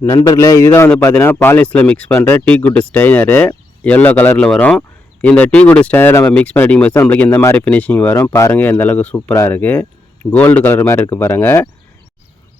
நண்பர்களே இதுதான் வந்து பார்த்தீங்கன்னா பாலிஸில் மிக்ஸ் பண்ணுற டீ குட் ஸ்டைனரு எல்லோ கலரில் வரும். இந்த டீ குட் ஸ்டைனர் நம்ம மிக்ஸ் பண்ணி அடிக்கும் போது நம்மளுக்கு இந்த மாதிரி ஃபினிஷிங் வரும். பாருங்கள் எந்த அளவுக்கு சூப்பராக இருக்குது கோல்டு கலர் மாதிரி இருக்குது பாருங்கள்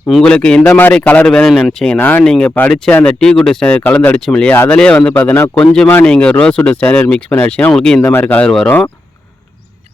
உங்களுக்கு இந்த மாதிரி கலர் வேணும்னு நினச்சிங்கன்னா நீங்கள் படித்த அந்த டீ குட் ஸ்டைனர் கலந்து அடிச்சோம் இல்லையா அதிலே வந்து பார்த்தீங்கன்னா கொஞ்சமாக நீங்கள் ரோஸ்வுட் ஸ்டைனர் மிக்ஸ் பண்ணி அடிச்சிங்கன்னா உங்களுக்கு இந்த மாதிரி கலர் வரும்.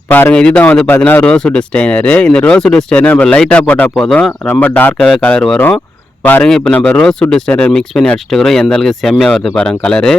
பாருங்கள் இதுதான் வந்து பார்த்தீங்கன்னா ரோஸ்வுட் ஸ்டெய்னரு இந்த ரோஸ்வுட் ஸ்டெய்னர் நம்ம லைட்டாக போட்டால் போதும். ரொம்ப டார்க்காகவே கலர் வரும். பாருங்கள் இப்போ நம்ம ரோஸ் ரோஸ்வுட் ஸ்டாண்டர்ட் மிக்ஸ் பண்ணி அடிச்சுட்டு இருக்கிறோம். எந்த அளவுக்கு செம்மையாக வருது பாருங்கள் கலரு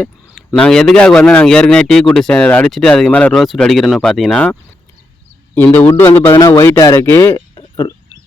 நாங்கள் எதுக்காக வந்து நாங்கள் ஏற்கனவே டீ குட்டு ஸ்டாண்டர்ட் அடிச்சுட்டு அதுக்கு மேலே ரோஸ் வுட் அடிக்கிறோன்னு பார்த்தீங்கன்னா இந்த வுட் வந்து பார்த்தீங்கன்னா ஒயிட்டாக இருக்குது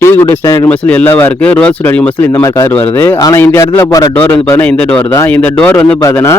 டீ குட் ஸ்டாண்டர்ட் மசில் எல்லோவாக இருக்குது ரோஸ் அடிக்கும் மசில் இந்த மாதிரி கலர் வருது. ஆனால் இந்த இடத்துல போகிற டோர் வந்து பார்த்தீங்கன்னா இந்த டோர் தான். இந்த டோர் வந்து பார்த்தீங்கன்னா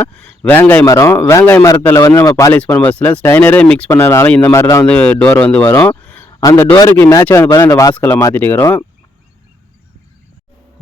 வேங்காய் மரம். வேங்காய் மரத்தில் வந்து நம்ம பாலிஷ் பண்ண பஸ்ஸில் ஸ்டைனரே மிக்ஸ் பண்ணனால இந்த மாதிரி தான் வந்து டோர் வந்து வரும். அந்த டோருக்கு மேட்சாக வந்து பார்த்தீங்கன்னா இந்த வாஸ்கலை மாற்றிட்டு இருக்கிறோம்.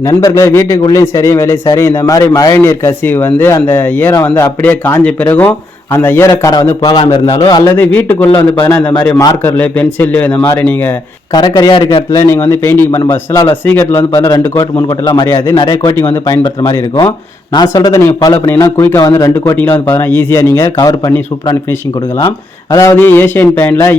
நண்பர்களே வீட்டுக்குள்ளேயும் சரி வெளியே சரி இந்த மாதிரி மழை நீர் கசிவு வந்து அந்த ஈரம் வந்து அப்படியே காஞ்ச பிறகும் அந்த ஈரக்கரை வந்து போகாமல் இருந்தாலோ அல்லது வீட்டுக்குள்ளே வந்து பார்த்தீங்கன்னா இந்த மாதிரி மார்க்கர்லையோ பென்சில்லையோ இந்த மாதிரி நீங்கள் கரக்கரையாக இருக்கிற இடத்துல நீங்கள் வந்து பெயிண்டிங் பண்ண சில அதில் சீக்கிரத்தில் வந்து பார்த்தீங்கன்னா ரெண்டு கோட் மூணு கோட்டெல்லாம் மரியாது. நிறைய கோட்டிங் வந்து பயன்படுத்துகிற மாதிரி இருக்கும். நான் சொல்கிறத நீங்கள் ஃபாலோ பண்ணிங்கன்னா குயிக்காக வந்து ரெண்டு கோட்டிங்கில் வந்து பார்த்தீங்கன்னா ஈஸியாக நீங்கள் கவர் பண்ணி சூப்பரான ஃபினிஷிங் கொடுக்கலாம். அதாவது ஏஷியன் பெயிண்டில்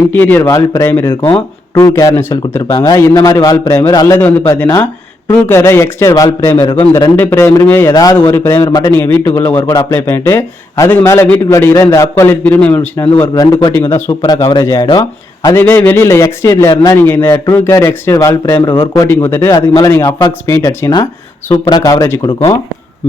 இன்டீரியர் வால் பிரைமர் இருக்கும். டூ கேர்னு சொல்லி கொடுத்துருப்பாங்க. இந்த மாதிரி வால் பிரைமர் அல்லது வந்து பார்த்தீங்கன்னா true care exterior wall primer இருக்கும். இந்த ரெண்டு பிரேமருமே ஏதாவது ஒரு பிரேமர் மட்டும் நீங்கள் வீட்டுக்குள்ளே ஒரு கூட அப்ளை பண்ணிட்டு அதுக்கு மேலே வீட்டுக்குள்ளே அடிக்கிற இந்த அப்குவாலிட்டி பிரீமியம் மிஷின் வந்து ஒரு ரெண்டு கோட்டிங் தான் சூப்பராக கவரேஜ் ஆகிடும் அதுவே வெளியில் எக்ஸ்டீரியரில் இருந்தால் நீங்கள் இந்த true care exterior wall primer ஒரு கோட்டிங் கொடுத்துட்டு அதுக்கு மேலே நீங்கள் அப்பாக்ஸ் பெயிண்ட் அடிச்சிங்கன்னா சூப்பராக கவரேஜ் கொடுக்கும்.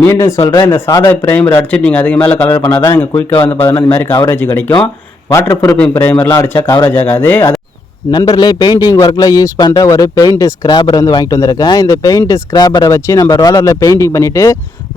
மீண்டும் சொல்கிறேன் இந்த சாதா பிரைமர் அடிச்சுட்டு நீங்கள் அதுக்கு மேலே கலர் பண்ணால் தான் நீங்கள் குயிக்காக வந்து பார்த்தீங்கன்னா இந்த மாதிரி கவரேஜ் கிடைக்கும். வாட்டர் ப்ரூஃபிங் பிரைமர்லாம் அடித்தா கவரேஜ் ஆகாது. அது நண்பர்களே பெயிண்டிங் ஒர்க்கில் யூஸ் பண்ணுற ஒரு பெயிண்ட் ஸ்க்ராப்பர் வந்து வாங்கிட்டு வந்திருக்கேன். இந்த பெயிண்ட் ஸ்க்ராப்பரை வச்சு நம்ம ரோலரில் பெயிண்டிங் பண்ணிவிட்டு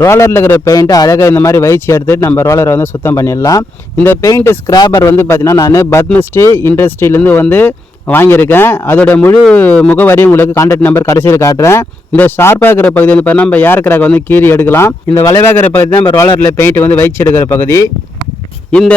ரோலரில் இருக்கிற பெயிண்ட்டை அழகாக இந்த மாதிரி வயிச்சு எடுத்துட்டு நம்ம ரோலரை வந்து சுத்தம் பண்ணிடலாம். இந்த பெயிண்ட் ஸ்க்ராப்பர் வந்து பார்த்திங்கன்னா நான் பத்மஸ்ரீ இண்டஸ்ட்ரியிலேருந்து வந்து வாங்கியிருக்கேன். அதோட முழு முகவரி உங்களுக்கு கான்டாக்ட் நம்பர் கடைசியில் காட்டுறேன். இந்த ஷார்ப்பாக இருக்கிற பகுதி வந்து பார்த்தீங்கன்னா நம்ம ஏர் கிராக் வந்து கீறி எடுக்கலாம். இந்த வளைவாக இருக்கிற பகுதி தான் நம்ம ரோலரில் பெயிண்ட் வந்து வயிச்சு எடுக்கிற பகுதி. இந்த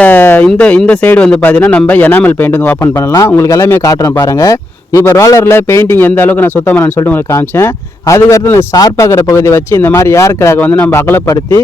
இந்த இந்த சைடு வந்து பார்த்தீங்கன்னா நம்ம எனாமல் பெயிண்ட் வந்து ஓப்பன் பண்ணலாம். உங்களுக்கு எல்லாமே காட்டுறேன் பாருங்கள் இப்போ ரோலரில் பெயிண்டிங் எந்த அளவுக்கு நான் சுத்தம் பண்ணேன்னு சொல்லிட்டு உங்களுக்கு காமிச்சேன். அதுக்கடுத்து இந்த ஷார்ப்பாகிற பகுதியை வச்சு இந்த மாதிரி ஏர் கிராக் வந்து நம்ம அகலப்படுத்தி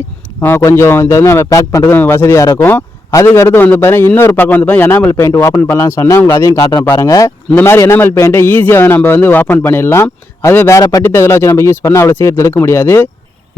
கொஞ்சம் இதை வந்து நம்ம பேக் பண்ணுறது வசதியாக இருக்கும். அதுக்கடுத்து வந்து பார்த்தீங்கன்னா இன்னொரு பக்கம் வந்து பார்த்தீங்கன்னா எனாமல் பெயிண்ட் ஓப்பன் பண்ணலாம்னு சொன்னேன். உங்களுக்கு அதையும் காட்டுறேன் பாருங்கள் இந்த மாதிரி எனாமல் பெயிண்ட்டை ஈஸியாக நம்ம வந்து ஓப்பன் பண்ணிடலாம். அதுவே வேறு பட்டி தகவலை வச்சு நம்ம யூஸ் பண்ணால் அவ்வளோ சீக்கிரத்தில் எடுக்க முடியாது.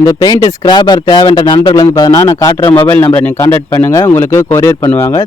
இந்த பெயிண்ட் ஸ்கிராப்பர் தேவைன்ற நண்பர்கள் வந்து பார்த்தீங்கன்னா நான் காட்டுற மொபைல் நம்பரை நீங்கள் கான்டாக்ட் பண்ணுங்கள் உங்களுக்கு கொரியர் பண்ணுவாங்க.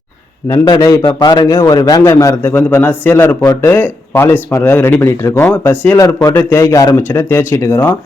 நண்பர்களே இப்போ பாருங்கள் ஒரு வேங்காய் மரத்துக்கு வந்து பார்த்தீங்கன்னா சீலர் போட்டு பாலிஷ் பண்ணுறதுக்கு ரெடி பண்ணிகிட்டு இருக்கோம். இப்போ சீலர் போட்டு தேய்க்க ஆரம்பிச்சுட்டு தேய்ச்சிட்டு இருக்கிறோம்.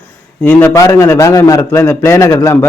இந்த பாருங்கள் அந்த வேங்காய் மரத்தில் இந்த பிளேனகத்தில் நம்ம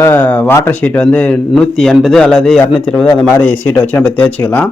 வாட்டர் ஷீட் வந்து நூற்றி எண்பது அல்லது இரநூத்தி இருபது அந்த மாதிரி ஷீட்டை வச்சு நம்ம தேய்ச்சிக்கலாம்.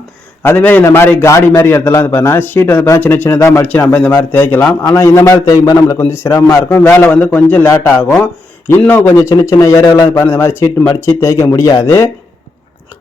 அதுவே இந்த மாதிரி காடி மாதிரி இடத்துல வந்து பார்த்தீங்கன்னா ஷீட் வந்து பார்த்தீங்கன்னா சின்ன சின்னதாக மடித்து நம்ம இந்த மாதிரி தேய்க்கலாம். ஆனால் இந்த மாதிரி தேய்க்கும்போது நம்மளுக்கு கொஞ்சம் சிரமமாக இருக்கும். வேலை வந்து கொஞ்சம் லேட் ஆகும். இன்னும் கொஞ்சம் சின்ன சின்ன ஏரியாவில் வந்து இந்த மாதிரி சீட்டு மடித்து தேய்க்க முடியாது.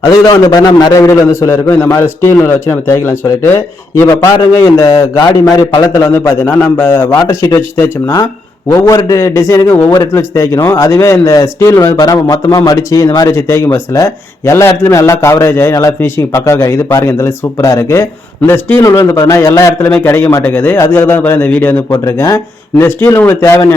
அதுக்கு தான் வந்து பார்த்தீங்கன்னா நிறைய வீடியோவில் வந்து சொல்லியிருக்கோம். இந்த மாதிரி ஸ்டீல் நூலை வச்சு நம்ம தேய்க்கலாம்னு சொல்லிட்டு. இப்போ பாருங்கள் இந்த காடி மாதிரி பள்ளத்தில் வந்து பார்த்தீங்கன்னா நம்ம வாட்டர் ஷீட் வச்சு தேய்ச்சோம்னா ஒவ்வொரு டி- டிசைனுக்கும் ஒவ்வொரு இடத்துல வச்சு தேய்க்கணும். அதுவே இந்த ஸ்டீல் வந்து பாருங்கள் மொத்தமாக மடித்து இந்த மாதிரி வச்சு தேய்க்கும் பஸ்ஸில் எல்லா இடத்துலையுமே நல்லா கவரேஜ் ஆகி நல்லா ஃபினிஷிங் பக்காக இது பாருங்கள் இந்த அளவுக்கு சூப்பராக இருக்குது இந்த ஸ்டீல் நூல் வந்து பார்த்தீங்கன்னா எல்லா இடத்துலையுமே கிடைக்க மாட்டேங்குது. அதுக்காக தான் பாருங்கள் இந்த வீடியோ வந்து போட்டிருக்கேன். இந்த ஸ்டீல் உங்களுக்கு தேவைன்னு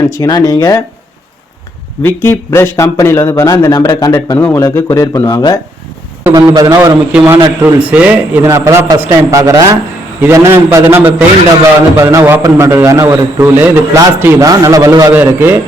நினச்சிங்கன்னா நீங்கள் விக்கி பிரஷ் கம்பெனியில் வந்து பார்த்தீங்கன்னா இந்த நம்பரை கான்டாக்ட் பண்ணுங்கள் உங்களுக்கு கொரியர் பண்ணுவாங்க. இது வந்து பார்த்தீங்கன்னா ஒரு முக்கியமான டூல்ஸு இது நான் இப்போ தான் ஃபஸ்ட் டைம் பார்க்குறேன் இது என்னென்னு பார்த்தீங்கன்னா நம்ம பெயிண்ட் டப்பா வந்து பார்த்தீங்கன்னா ஓப்பன் பண்ணுறதுக்கான ஒரு டூலு இது பிளாஸ்டிக் தான். நல்லா வலுவாகவே இருக்குது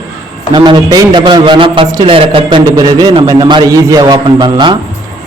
நம்ம அந்த பெயிண்ட் டப்பா பார்த்தீங்கன்னா ஃபஸ்ட்டு லேயரை கட் பண்ணிட்டு பிறகு நம்ம இந்த மாதிரி ஈஸியாக ஓப்பன் பண்ணலாம்.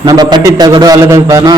நம்ம பட்டி தகடோ அல்லது பார்த்தீங்கன்னா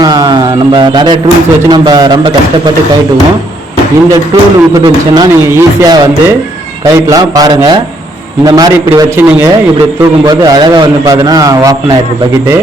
நம்ம நிறைய டூல்ஸ் வச்சு நம்ம ரொம்ப கஷ்டப்பட்டு கட்டுவோம் இந்த டூல் உங்ககிட்ட இருந்துச்சுன்னா நீங்கள் ஈஸியாக வந்து கயிட்டலாம் பாருங்கள் இந்த மாதிரி இப்படி வச்சு நீங்கள் இப்படி தூக்கும்போது அழகாக வந்து பார்த்தீங்கன்னா ஓப்பன் ஆயிடுது பக்கெட்டு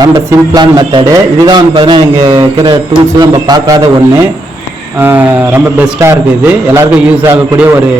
ரொம்ப சிம்பிளான மெத்தடு இதுதான் வந்து பார்த்தீங்கன்னா இங்கே இருக்கிற டூல்ஸ் நம்ம பார்க்காத ஒன்று ரொம்ப பெஸ்ட்டாக இருக்குது இது. எல்லாருக்கும் யூஸ் ஆகக்கூடிய ஒரு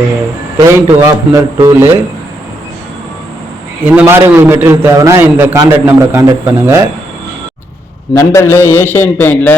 பெயிண்ட் ஓப்பனர் டூலு இந்த மாதிரி உங்களுக்கு மெட்டீரியல் தேவைன்னா இந்த கான்டாக்ட் நம்பரை கான்டாக்ட் பண்ணுங்கள் நண்பர்களே ஏஷியன் பெயிண்டில்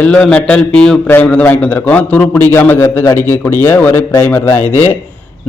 எல்லோ மெட்டல் பியூ ப்ரைமர் வந்து வாங்கிட்டு வந்திருக்கோம். துரு பிடிக்காம இருக்கிறதுக்கு அடிக்கக்கூடிய ஒரு ப்ரைமர் தான் இது.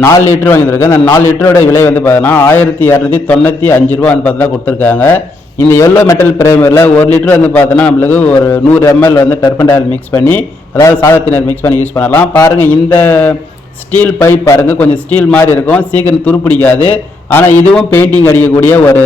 நாலு லிட்டர் வாங்கியிருக்கேன் அந்த நாலு லிட்டரோட விலை வந்து பார்த்தீங்கன்னா ஆயிரத்தி இரநூத்தி தொண்ணூற்றி அஞ்சு ரூபா வந்து பார்த்தீங்கன்னா கொடுத்துருக்காங்க. இந்த எல்லோ மெட்டல் பிரைமரில் ஒரு லிட்டர் வந்து பார்த்தோன்னா நம்மளுக்கு ஒரு நூறு எம்எல் வந்து டர்பன்டாயில் மிக்ஸ் பண்ணி அதாவது சாதத்தினர் மிக்ஸ் பண்ணி யூஸ் பண்ணலாம். பாருங்கள் இந்த ஸ்டீல் பைப் பாருங்கள் கொஞ்சம் ஸ்டீல் மாதிரி இருக்கும். சீக்கிரம் துருப்பிடிக்காது. ஆனால் இதுவும் பெயிண்டிங் அடிக்கக்கூடிய ஒரு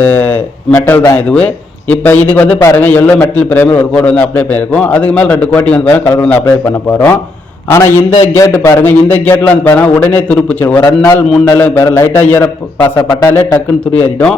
மெட்டல் தான் இது. இப்போ இதுக்கு வந்து பாருங்கள் எல்லோ மெட்டல் பிரேமர் ஒரு கோடு வந்து அப்ளை பண்ணியிருக்கோம். அதுக்கு மேலே ரெண்டு கோட்டிங் வந்து பாருங்கள் கலர் வந்து அப்ளை பண்ண போகிறோம் ஆனால் இந்த கேட்டு பாருங்கள் இந்த கேட்டில் வந்து பாருங்கள் உடனே துருப்புச்சிடும் ஒரு ரெண்டு நாள் மூணு நாள் பாரு லைட்டாக ஏற பாச பட்டாலே டக்குன்னு துரு ஏறிடும்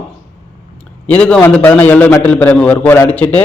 இதுக்கும் வந்து பார்த்தீங்கன்னா எல்லோ மெட்டல் பிரேம் ஒரு கோடு அடிச்சுட்டு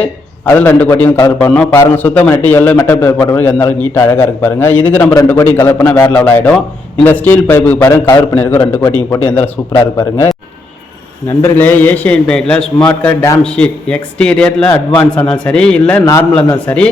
அதில் ரெண்டு கோட்டியும் கலர் பண்ணணும். பாருங்கள் சுத்தம் பண்ணிட்டு எல்லோ மெட்டல் பிரேம் போட்ட எந்த அளவுக்கு நீட்டாக அழகாக இருக்குது பாருங்கள் இதுக்கு நம்ம ரெண்டு கோட்டியும் கலர் பண்ணால் வேறு லெவல் ஆகிடும் இந்த ஸ்டீல் பைப்புக்கு பாருங்கள் கலர் பண்ணியிருக்கோம் ரெண்டு கோட்டிங் போட்டு எந்த சூப்பராக இருக்கு பாருங்கள் நண்பர்களே ஏஷியன் பெயிண்டில் ஸ்மார்ட் கார் டேம் ஷீட் எக்ஸ்டீரியரில் அட்வான்ஸ் இருந்தாலும் சரி இல்லை நார்மலாக இருந்தாலும் சரி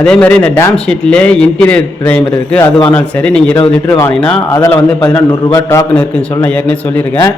அதே மாதிரி இந்த டேம் ஷீட்லேயே இன்டீரியர் ப்ரைமர் இருக்குது அது வாங்கினாலும் சரி நீங்கள் இருபது லிட்டர் வாங்கினீங்கன்னா அதில் வந்து பார்த்தீங்கன்னா நூறுரூவா டோக்கன் இருக்குதுன்னு சொல்லி நான் ஏற்கனவே சொல்லியிருக்கேன்.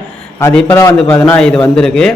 அது இப்போ தான் வந்து பார்த்தீங்கன்னா இது வந்திருக்கு.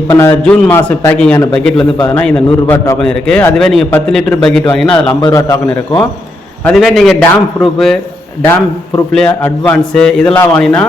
இப்போ நான் ஜூன் மாதம் பேக்கிங்கான பக்கெட்டில் வந்து பார்த்தீங்கன்னா இந்த நூறுரூபா டோக்கன் இருக்குது அதுவே நீங்கள் பத்து லிட்டர் பக்கெட் வாங்கினா அதில் ஐம்பது ரூபா டோக்கன் இருக்கும். அதுவே நீங்கள் டேம் ப்ரூஃபு டேம் ப்ரூஃப்லேயே அட்வான்ஸு இதெல்லாம் வாங்கினா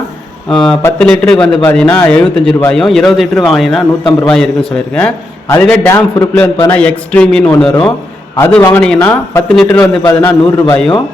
பத்து லிட்டருக்கு வந்து பார்த்தீங்கன்னா எழுபத்தஞ்சு ரூபாயும் இருபது லிட்டர் வாங்கினீங்கன்னா நூற்றம்பது ரூபாய் இருக்குன்னு சொல்லியிருக்கேன். அதுவே டேம் ஃப்ரூப்பில் வந்து பார்த்தீங்கன்னா எக்ஸ்ட்ரீமின்னு ஒன்று வரும். அது வாங்கினீங்கன்னா பத்து லிட்டர் வந்து பார்த்தீங்கன்னா நூறுரூபாயும்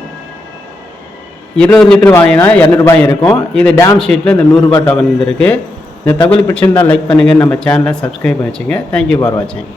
இருபது லிட்டர் வாங்கினா இரநூறுபாயும் இருக்கும். இது டேம் ஷீட்டில் இந்த நூறுரூபா டோக்கன் இருந்திருக்கு இந்த தகவல் பிடிச்சிருந்தால் லைக் பண்ணுங்கள் நம்ம சேனலை சப்ஸ்கிரைப் பண்ணி வச்சுங்க. தேங்க்யூ ஃபார் வாட்சிங்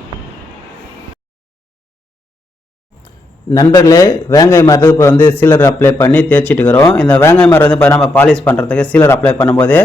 நண்பர்களே வேங்காய் மரத்துக்கு இப்போ வந்து சீலர் அப்ளை பண்ணி தேய்ச்சிட்டு இருக்கிறோம். இந்த வேங்காய் மரம் வந்து நம்ம பாலிஷ் பண்ணுறதுக்கு சீலர் அப்ளை பண்ணும்போது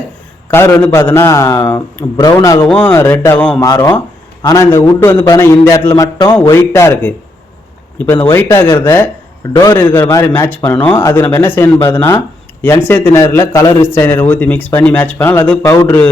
கலர் வந்து பார்த்தோன்னா ப்ரௌனாகவும் ரெட்டாகவும் மாறும். ஆனால் இந்த wood வந்து பார்த்தீங்கன்னா இந்த இடத்துல மட்டும் ஒயிட்டாக இருக்குது இப்போ இந்த ஒயிட்டாகிறத டோர் இருக்கிற மாதிரி மேட்ச் பண்ணணும். அது நம்ம என்ன செய்யணும்னு பார்த்தோன்னா என்சே திணறில் கலர் ஸ்டைனர் ஊற்றி மிக்ஸ் பண்ணி மேட்ச் பண்ணலாம். அல்லது பவுட்ரு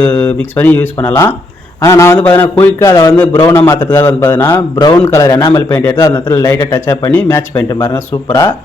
மிக்ஸ் பண்ணி யூஸ் பண்ணலாம். ஆனால் நான் வந்து பார்த்தீங்கன்னா குயிக்காக அதை வந்து ப்ரௌனாக மாற்றுறதுக்காக வந்து பார்த்தீங்கன்னா ப்ரௌன் கலர் எனாமல் பெயிண்ட் எடுத்து அந்த இடத்துல லைட்டாக டச் அப் பண்ணி மேட்ச் பெயிண்ட்டு பாருங்கள் சூப்பராக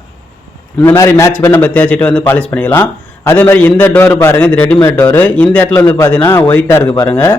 இந்த மாதிரி மேட்ச் பண்ணி நம்ம தேய்ச்சிட்டு வந்து பாலிஷ் பண்ணிக்கலாம். அதே மாதிரி இந்த டோர் பாருங்கள் இது ரெடிமேட் டோரு இந்த இடத்துல வந்து பார்த்தீங்கன்னா ஒயிட்டாக இருக்குது பாருங்கள்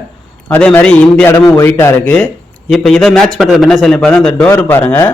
அதே மாதிரி இந்த இடமும் ஒயிட்டாக இருக்குது இப்போ இதை மேட்ச் பண்ணுறது என்ன செய்யணும் பார்த்தா இந்த டோர் பாருங்கள்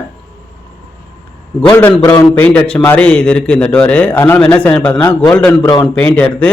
கோல்டன் ப்ரௌன் பெயிண்ட் அடிச்ச மாதிரி இது இருக்குது இந்த டோரு அதனால் என்ன செய்யணும் பார்த்தோன்னா கோல்டன் ப்ரௌன் பெயிண்ட் எடுத்து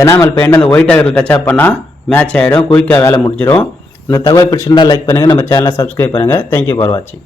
எனாமல் பெயிண்ட் அந்த ஒயிட் ஆகிறது டச் அப் பண்ணால் மேட்ச் ஆகிடும் குயிக்காக வேலை முடிஞ்சிடும் இந்த தகவல் பிடிச்சிருந்தால் லைக் பண்ணுங்கள் நம்ம சேனலை சப்ஸ்கிரைப் பண்ணுங்கள் தேங்க்யூ ஃபார் வாட்சிங்